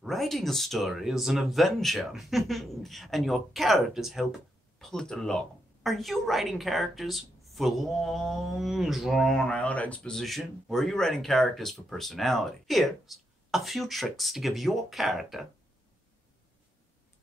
Writing a story is an adventure, and your characters help pull it along. Are you writing characters for long, drawn out exposition? Or are you writing characters for personality? Here's a few tricks to give your character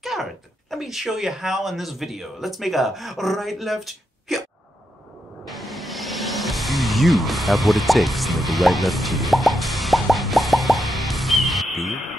character. Let me show you how in this video. Let's make a right, left, here. Do you have what it takes to make a right left here? Do you?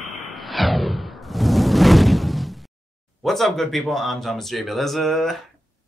What's up, good people? I'm Thomas J. Bellezza.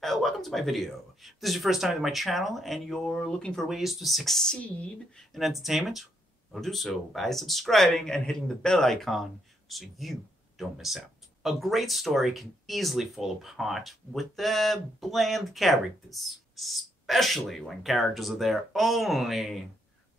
Uh, welcome to my video. If this is your first time to my channel and you're looking for ways to succeed in entertainment, well, do so by subscribing and hitting the bell icon so you don't miss out. A great story can easily fall apart with the bland characters, especially when characters are there only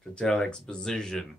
to tell exposition.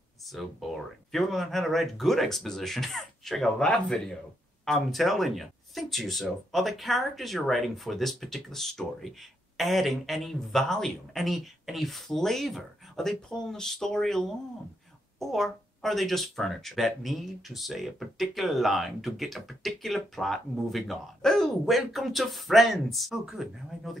So boring. If you want to learn how to write good exposition, check out that video. I'm telling you. Think to yourself, are the characters you're writing for this particular story adding any volume, any any flavor? Are they pulling the story along? Or are they just furniture that need to say a particular line to get a particular plot moving on? Oh, welcome to Friends! Oh, good, now I know the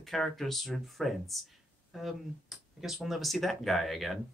characters are in Friends. Um, I guess we'll never see that guy again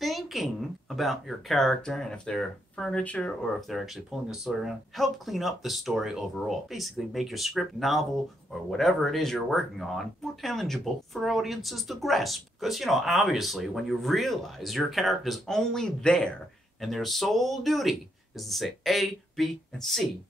thinking about your character and if they're furniture or if they're actually pulling the story around, help clean up the story overall. Basically, make your script, novel, or whatever it is you're working on more tangible for audiences to grasp. Because, you know, obviously, when you realize your character's only there and their sole duty is to say A, B, and C,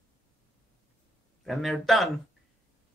then they're done.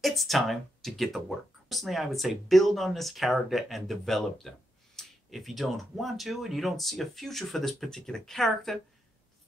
It's time to get to work. Personally, I would say build on this character and develop them. If you don't want to and you don't see a future for this particular character,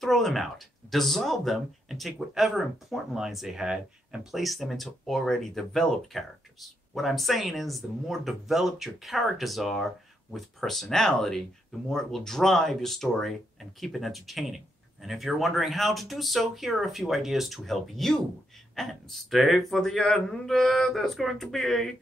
throw them out, dissolve them, and take whatever important lines they had and place them into already developed characters. What I'm saying is the more developed your characters are with personality, the more it will drive your story and keep it entertaining. And if you're wondering how to do so, here are a few ideas to help you. And stay for the end, uh, there's going to be a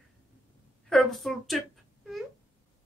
helpful tip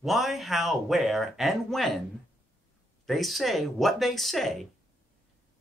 why, how, where, and when they say what they say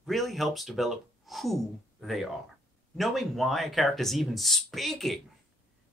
really helps develop who they are. Knowing why a character is even speaking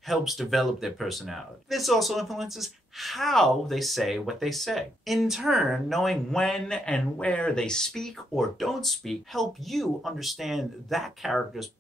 helps develop their personality. This also influences how they say what they say. In turn, knowing when and where they speak or don't speak help you understand that character's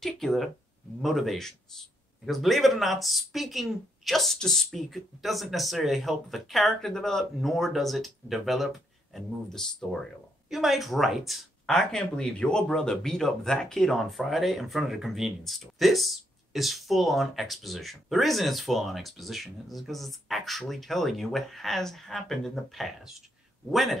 particular motivations. Because believe it or not, speaking just to speak doesn't necessarily help the character develop, nor does it develop and move the story along. You might write, I can't believe your brother beat up that kid on Friday in front of the convenience store. This is full on exposition. The reason it's full on exposition is because it's actually telling you what has happened in the past, when it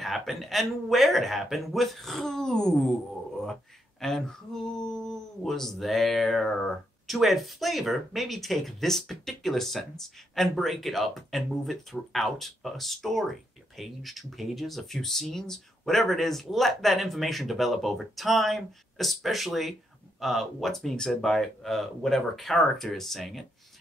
happened, and where it happened, with who, and who was there to add flavor, maybe take this particular sentence and break it up and move it throughout a story. A page, two pages, a few scenes, whatever it is, let that information develop over time, especially uh, what's being said by uh, whatever character is saying it,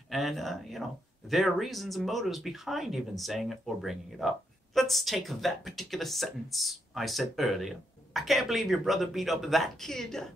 and, uh, you know, their reasons and motives behind even saying it or bringing it up. Let's take that particular sentence I said earlier. I can't believe your brother beat up that kid.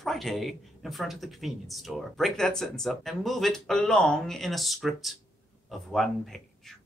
Friday in front of the convenience store. Break that sentence up and move it along in a script of one page.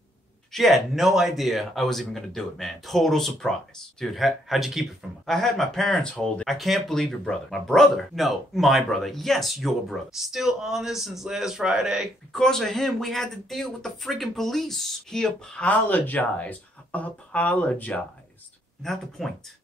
She had no idea I was even to do it, man. Total surprise. Dude, how, would you keep it from me? I had my parents hold it. I can't believe your brother. My brother? No, my brother. Yes, your brother. Still on this since last Friday. Because of him, we had to deal with the freaking police. He apologized. Apologized. Not the point.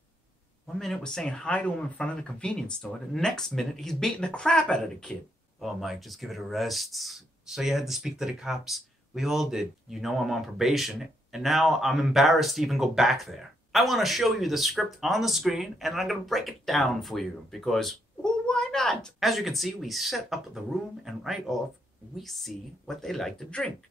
One minute was saying hi to him in front of the convenience store. The next minute, he's beating the crap out of the kid. Oh, Mike, just give it a rest. So you had to speak to the cops. We all did. You know I'm on probation, and now I'm embarrassed to even go back there. I want to show you the script on the screen, and I'm going to break it down for you because, well, why not? As you can see, we set up the room, and right off, we see what they like to drink.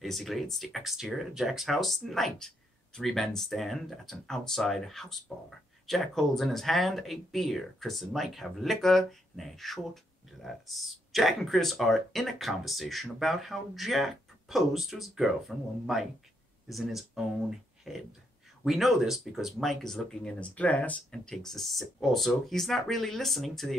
Basically, it's the exterior of Jack's house night. Three men stand at an outside house bar. Jack holds in his hand a beer. Chris and Mike have liquor in a short glass. Jack and Chris are in a conversation about how Jack proposed to his girlfriend while Mike is in his own head. We know this because Mike is looking in his glass and takes a sip. Also, he's not really listening to the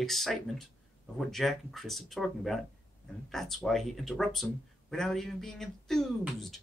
excitement of what Jack and Chris are talking about, and that's why he interrupts him without even being enthused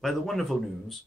by the wonderful news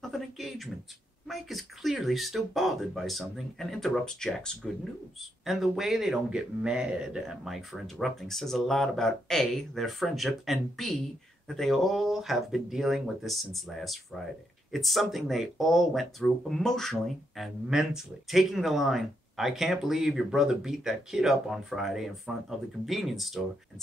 of an engagement. Mike is clearly still bothered by something and interrupts Jack's good news. And the way they don't get mad at Mike for interrupting says a lot about A, their friendship, and B, that they all have been dealing with this since last Friday. It's something they all went through emotionally and mentally. Taking the line, I can't believe your brother beat that kid up on Friday in front of the convenience store, and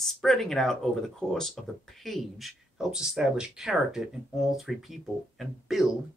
spreading it out over the course of the page helps establish character in all three people and build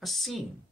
a scene.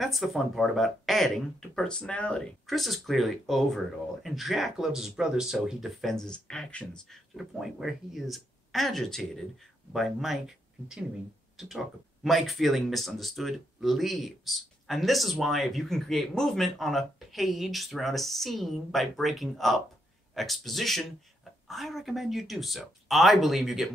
That's the fun part about adding to personality. Chris is clearly over it all, and Jack loves his brother, so he defends his actions to the point where he is agitated by Mike continuing to talk. Mike, feeling misunderstood, leaves. And this is why, if you can create movement on a page throughout a scene by breaking up exposition, I recommend you do so. I believe you get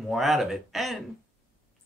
more out of it, and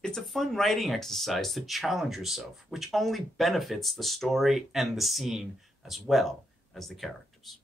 it's a fun writing exercise to challenge yourself, which only benefits the story and the scene as well as the characters.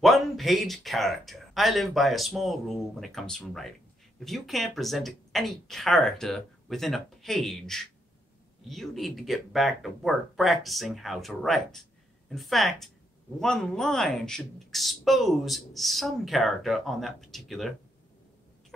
One page character. I live by a small rule when it comes from writing. If you can't present any character within a page, you need to get back to work practicing how to write. In fact, one line should expose some character on that particular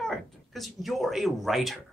character because you're a writer.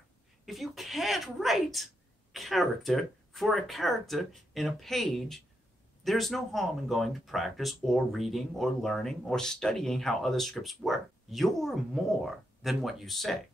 If you can't write character for a character in a page, there's no harm in going to practice or reading or learning or studying how other scripts work. You're more than what you say.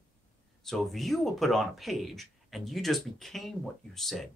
So if you were put on a page and you just became what you said,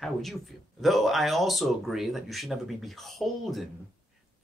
how would you feel? Though I also agree that you should never be beholden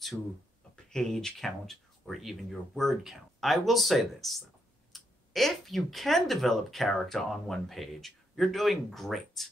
to a page count or even your word count. I will say this though. If you can develop character on one page, you're doing great.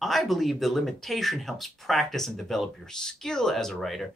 I believe the limitation helps practice and develop your skill as a writer,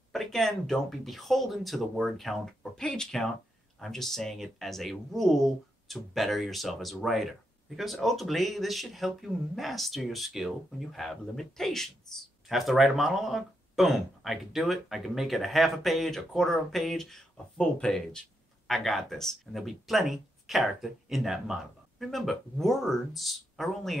but again, don't be beholden to the word count or page count. I'm just saying it as a rule to better yourself as a writer. Because ultimately, this should help you master your skill when you have limitations. Have to write a monologue? Boom, I could do it. I can make it a half a page, a quarter of a page, a full page. I got this. And there'll be plenty of character in that monologue. Remember, words are only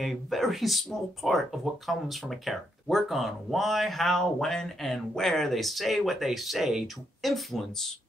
a very small part of what comes from a character. Work on why, how, when, and where they say what they say to influence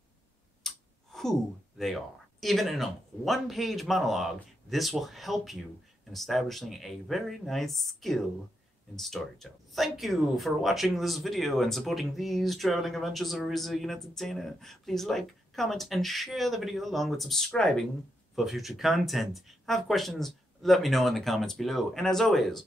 who they are. Even in a one page monologue, this will help you in establishing a very nice skill in storytelling. Thank you for watching this video and supporting these traveling adventures of a resilient entertainer. Please like, comment, and share the video along with subscribing for future content. Have questions, let me know in the comments below. And as always,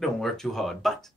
don't work too hard, but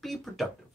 be productive.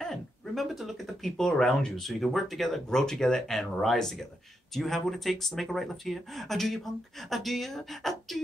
And remember to look at the people around you so you can work together, grow together, and rise together. Do you have what it takes to make a right left here? Uh, do you, punk? Uh, do you? Do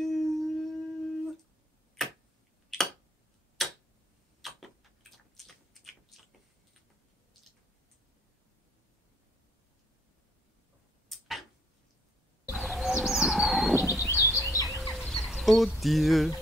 Oh dear.